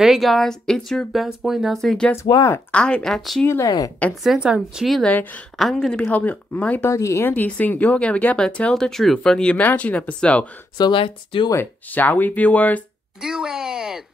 Hey guys, it's your best boy Nelson. Guess what? I'm at Chile. And since I'm Chile, I'm gonna be helping my buddy Andy sing Yo Gabba Gabba Tell the Truth from the Imagine episode. So let's do it. Shall we, viewers? Do it!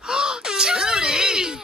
Toodee!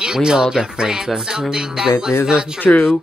You We all told the your friends that something that was is not true.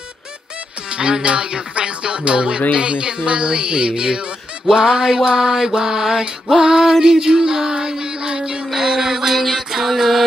And now your friends don't know if they can believe you. Why, why, why, why did you lie?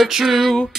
The truth.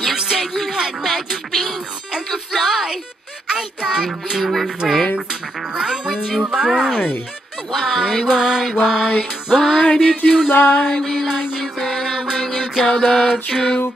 You said you had magic beans and could fly. I thought we were friends. Why would you lie? Why, Why, why, why, why did you lie? We like you better when you tell the truth.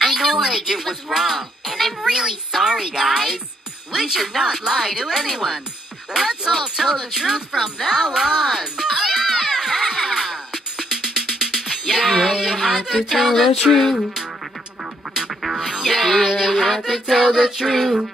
I know what I did was wrong, and I'm really sorry, guys. We should not lie to anyone. Let's all tell the truth from now on. You have to tell the truth. Yeah, you have to tell the truth.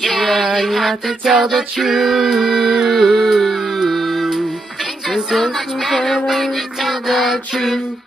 Yeah, you have to tell the truth. Things are so much better when you tell the truth.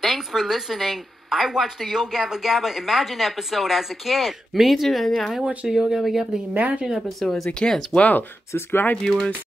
Thanks for listening. I watched the Yo Gabba Gabba Imagine episode as a kid. Me too, and I watched the Yo Gabba Gabba the Imagine episode as a kid. Well, subscribe, viewers.